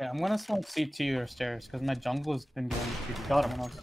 Yeah, I'm gonna smoke CT or stairs because my jungle's been going CT. Got him. Someone else.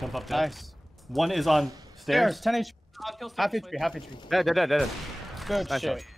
Jump up there. Nice. One is on Stairs, stairs. 10 HP. I'll Half HP, half HP. Dead, dead, dead, dead. Good Nice shit. shot.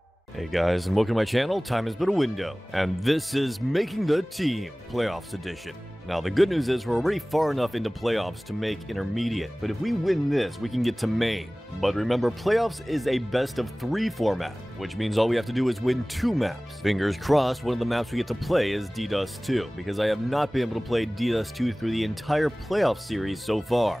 Hey guys, and welcome to my channel, Time Is But a Window, and this is Making the Team Playoffs Edition. Now the good news is we're already far enough into playoffs to make intermediate, but if we win this, we can get to main. But remember, playoffs is a best of three format, which means all we have to do is win two maps. Fingers crossed, one of the maps we get to play is D-Dust 2, because I have not been able to play D-Dust 2 through the entire playoff series so far.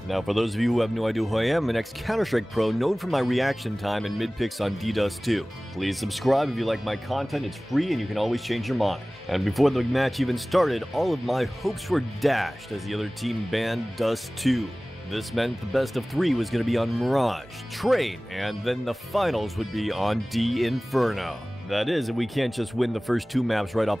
Now for those of you who have no idea who I am, an ex-Counter-Strike pro known for my reaction time and mid-picks on D-Dust 2. Please subscribe if you like my content, it's free and you can always change your mind. And before the match even started, all of my hopes were dashed as the other team banned Dust 2. This meant the best of three was going to be on Mirage, Train, and then the finals would be on D Inferno. That is, if we can't just win the first two maps right off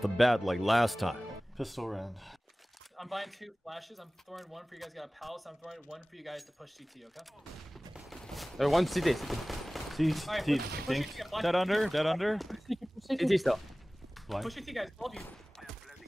the bat like last time. Pistol round. I'm buying two flashes. I'm throwing one for you guys. Got a palace. I'm throwing one for you guys to push CT. Okay. There, one CT. C All right. T Push, push. CT, flash Dead under, dead under. CT still. blind. Push CT, guys. All of you.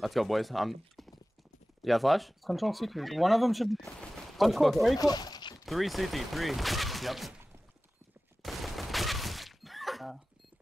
Let's go, boys. Um, yeah, flash. Control CT. One of them should be. One close, very close. Three CT, three. Yep.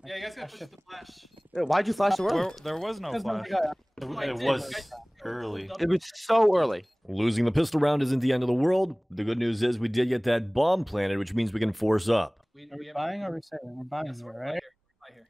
Yeah, you guys gotta push the flash. Why'd you flash the world? there was no flash. the It, I it was guys. Early. It was so early. Losing the pistol round isn't the end of the world. The good news is we did get that bomb planted, which means we can force up. We, Are we buying or are we selling? We're buying Yes, here, we're right? right here. Right here.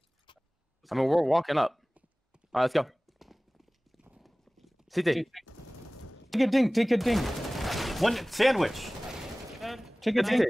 I mean, we're walking up. All right, let's go. CT. Take a ding, take a ding. One sandwich. Take a ding.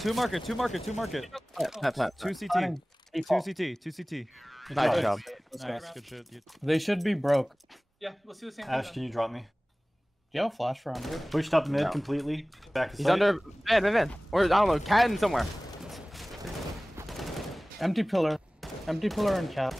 Two market, two market, two market. Two CT, Fine. Two Default. CT, two CT. Nice job. Let's go. Nice, good shit. You- They should be broke. Yeah, let's do the same Ash, can you drop me? Do you have a flash round, dude? Pushed up mid No. completely. Back to He's site. under. Man, man, man. Or I don't know, Cadden somewhere. Empty pillar. Empty pillar and cap.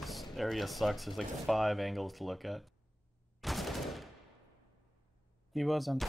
This area sucks. There's like five angles to look at. He was empty.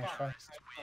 Okay.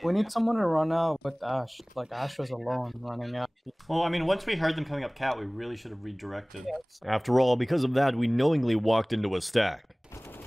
We need someone to run out with Ash. Like Ash was alone running out. Well, I mean, once we heard them coming up cat, we really should have redirected. After all, because of that, we knowingly walked into a stack.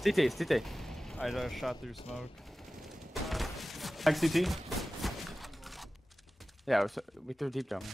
CT, CT. I just shot through smoke. Back CT. Yeah, it was, we threw deep jump.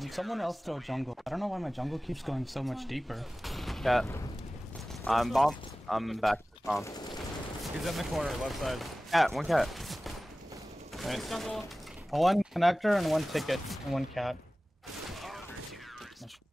Can someone else throw jungle? I don't know why my jungle keeps going so much deeper. Cat. I'm bomb. I'm back. Bomb. He's in the corner, left side. Cat, one cat. Nice. One connector and one ticket and one cat.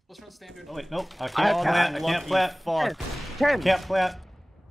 Let's run standard. Oh wait, nope. I I can't have plant. I can't plant. Fuck. Ten. Can't plant.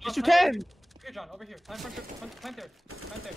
Yes, you can. Here, John, over here. Plant, plant, plant, plant there. Plant there.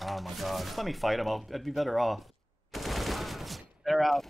Oh my god. Just let me fight him. I'll, I'd be better off. They're out.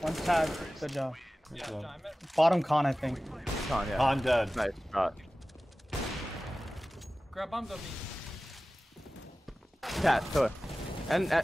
One tag. Good job. Yeah. John, Bottom con, I think. Con, yeah. I'm dead. Nice shot. Grab bombs of me. Cat, kill it. And uh,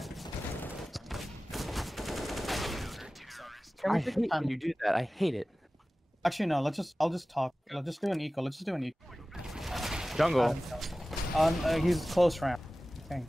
Can I hate time? when you do that. I hate it. Actually, no. Let's just. I'll just talk. Let's just do an eco. Let's just do an eco. Jungle. Um, uh, he's close ramp. Okay.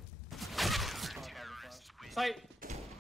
Sight.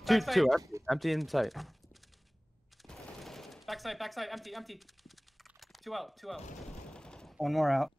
Two, Backside. two. Empty, empty in sight. Backside, backside. Empty, empty. Two out, two out. One more out.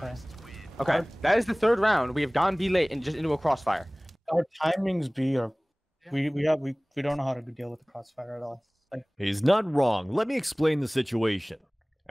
Nice try. Okay, that is the third round. We have gone B late and just into a crossfire. Our timings be uh, or we we have we, we don't know how to deal with the crossfire at all. Like He's not wrong. Let me explain the situation.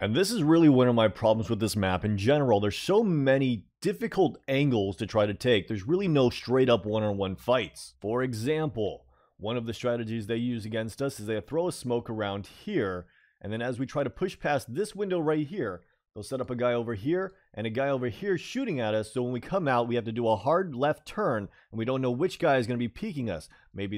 And this is really one of my problems with this map in general. There's so many difficult angles to try to take. There's really no straight up one on one fights. For example, one of the strategies they use against us is they throw a smoke around here, and then as we try to push past this window right here, they'll set up a guy over here and a guy over here shooting at us. So when we come out, we have to do a hard left turn, and we don't know which guy is going to be peeking us. Maybe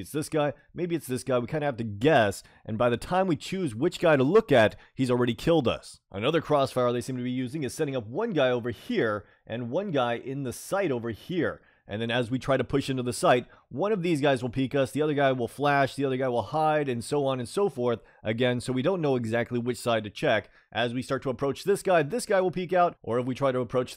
it's this guy, maybe it's this guy. We kind of have to guess, and by the time we choose which guy to look at, he's already killed us. Another crossfire they seem to be using is setting up one guy over here and one guy in the site over here. And then as we try to push into the site, one of these guys will peek us, the other guy will flash, the other guy will hide, and so on and so forth. Again, so we don't know exactly which side to check. As we start to approach this guy, this guy will peek out, or if we try to approach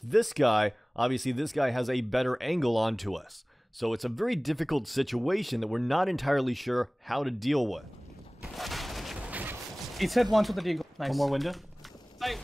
this guy, obviously this guy has a better angle onto us. So it's a very difficult situation that we're not entirely sure how to deal with. He's hit once with the deagle. Nice. One more window. Sight.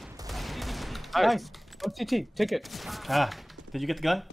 Nice. One CT. Take it. Ah, did you get the gun?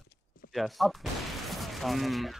Yes. Up. Mm,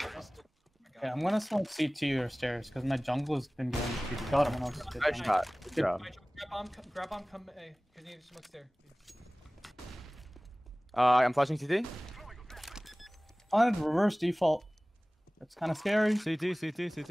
Okay, I'm gonna smoke CT or stairs because my jungle's been going CT. Got him. Someone else did nice shot. Good job. Alright, grab bomb, come, grab bomb, come A. Cause you need to smoke stair. Uh, I'm flashing CT. On reverse default. It's kind of scary. CT, CT, CT.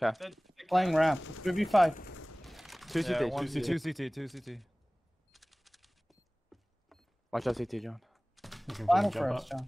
Dead- dead Playing ramp. 3v5. Two Yeah, CT. one, Two two CT. two CT, two CT. Watch out CT, John. Looking for him Final to for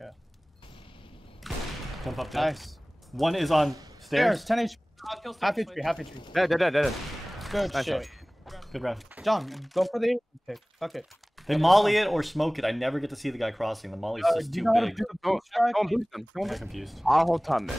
jump us, up. John. Jump up there. Nice. One is on Stairs. stairs. 10 HP. I'll kill Half stairs, HP. wait. Half HP. Dead, dead, dead, dead. Good Nice shit. Good round. John, go for the pick. Fuck it. They molly it or smoke it. I never get to see the guy crossing. The molly's Uh, just do you too know how to big. do the Don't, boost don't boost them. Don't I'm confused. I'll hold top mid.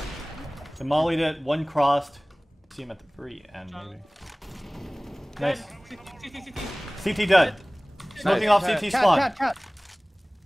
They mollied it. One crossed. See him at the free end, maybe. Nice. CT, CT, CT. CT dead. Smoking off Cat, CT cat, spawn. cat, cat.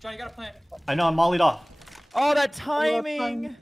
John, you gotta plant. I know. I'm mollied off. Oh, that timing. timing!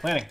Planning.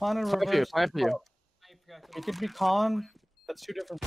Con and Plan for you, reverse. plan for you. default. I forgot to- It could be con. That's two different.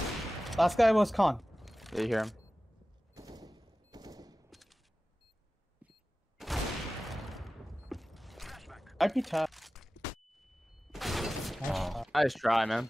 Last guy was con. Yeah, you hear him. I'd be tough. Oh. Nice try, man.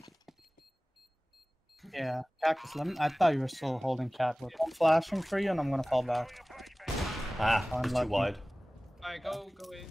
Yeah, cactus lemon. I thought you were still holding cat. I'm flashing for you, and I'm gonna fall back. Ah, that's too wide. Alright, go, go A.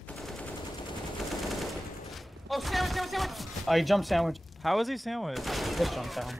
Oh, sandwich, sandwich, sandwich! I jump sandwich. How is he sandwiched? Just jump down.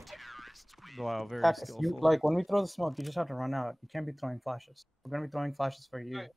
Wow, very Cactus, skillful. you like when we throw the smoke, you just have to run out. You can't be throwing flashes. We're gonna be throwing flashes for you. Alright,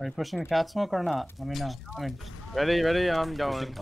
Are you pushing the cat smoke or not? Let me know. I mean, Ready, ready, I'm going.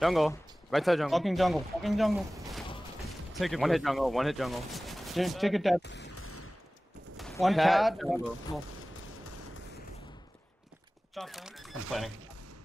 Jungle. Right side jungle. fucking jungle, fucking jungle. Take it. One hit jungle, one hit jungle. J- Take it dead. One Cat, cat, one jungle. I'm planning.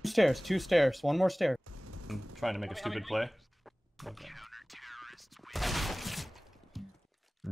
two stairs, two stairs, one more stair. I'm trying to make a stupid play. Okay.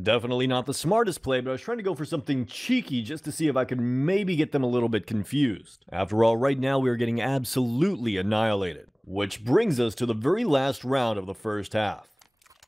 Definitely not the smartest play, but I was trying to go for something cheeky just to see if I could maybe get them a little bit confused. After all, right now we are getting absolutely annihilated. Which brings us to the very last round of the first half.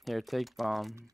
Here, take bomb.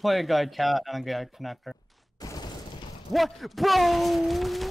Play a guy cat and a guy connector. What? Bro!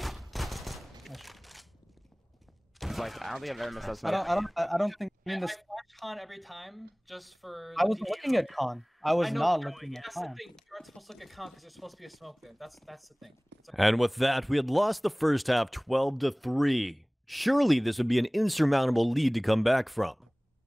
Like, I don't think I've ever missed that I don't, I don't, I I don't think. I I, mean, I this. flash con every time, just for. I wasn't looking at con. I was I know, not Joey, looking at That's con. the thing. You aren't supposed to look at con because there's supposed to be a smoke there. That's that's the thing. Okay. And with that, we had lost the first half 12 to 3. Surely this would be an insurmountable lead to come back from.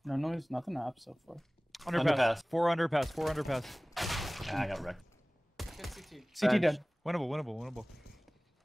No noise, nothing up so far. Underpass. Underpass. Four underpass. Four underpass. Ah, I got wrecked. Good CT. CT Bench. dead. Winnable. Winnable. Winnable.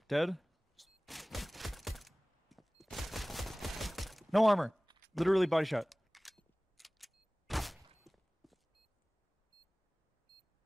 Dead. No armor. Literally body shot.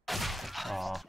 Aw.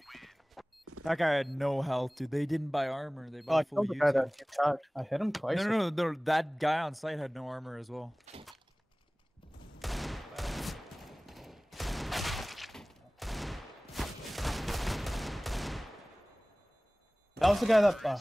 That guy had no health, dude. They didn't buy armor. They Oh, bought full killed the guy that. I hit him twice. No, no, no, no. That guy on site had no armor as well. That was the guy that. Uh,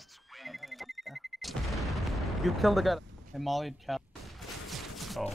you killed the guy. That, hey, mollied cat. Oh.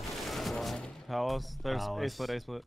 Palace. There's A split. A split.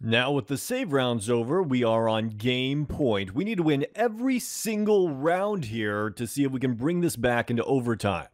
Now, with the save rounds over, we are on game point. We need to win every single round here to see if we can bring this back into overtime.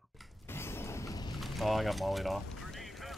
Oh, I got mollied off.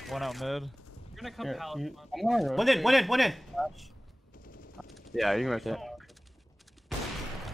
One out mid. You're gonna come Here, palace. you, on. I'm gonna rotate. One in, one in, one in. Yeah, you can rotate.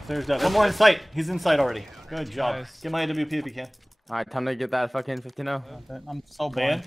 There's that. One more in sight. He's in sight already. Good job. Nice. Get my AWP if you can. Alright, time to get that fucking 50 0. Okay, I'm so Play in. blind.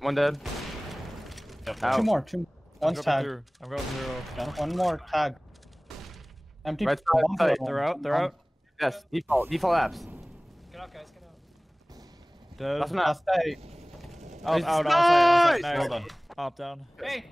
One dead. Yep. Two more, two. more. One's dropping tag. through. I'm going zero. One more tag. Empty. Right side, bomb side. They're one. out. They're Bomb. out. Yes, default, default apps. Get out, guys. Get out. Dead. That's not. Last guy. Out, It's out, nice! outside, outside. Well Nice. done. Op down. Hey, hey,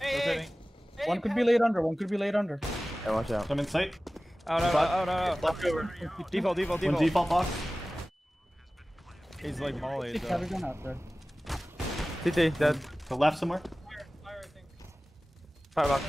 hey. Rotating. hey One could be laid under. One could be laid under. Yeah, watch out. I'm in sight. Out, out, out, out, out. Left over. Default, default, One default. default box. He's like molly. Hey, Kevin, gun out there. CT, dead. To left somewhere. Fire, fire, I think. Fire box.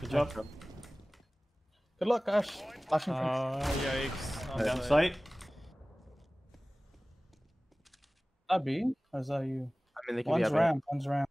Good job. Good luck, Ash. Flashing from. Uh, yikes. On Down sight. that B? Or is that you? I mean, they can One's be up here. ramp, one's ramp.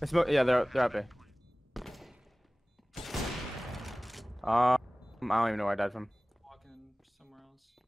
They smoke- Yeah, they're they're up here. Um, I don't even know where I died from. Walking somewhere else.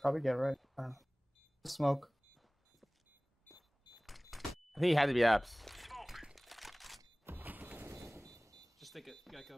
Probably get right. Uh, smoke. I think he had to be apps. Just think it, Gecko.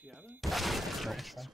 Do you have it?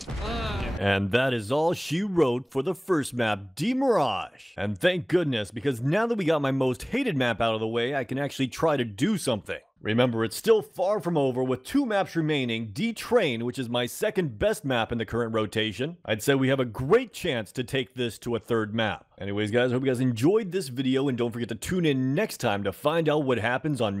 Ah, And that is all she wrote for the first map, Demirage. And thank goodness, because now that we got my most hated map out of the way, I can actually try to do something. Remember, it's still far from over with two maps remaining, D-Train, which is my second best map in the current rotation. I'd say we have a great chance to take this to a third map. Anyways, guys, I hope you guys enjoyed this video, and don't forget to tune in next time to find out what happens on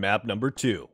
map number two.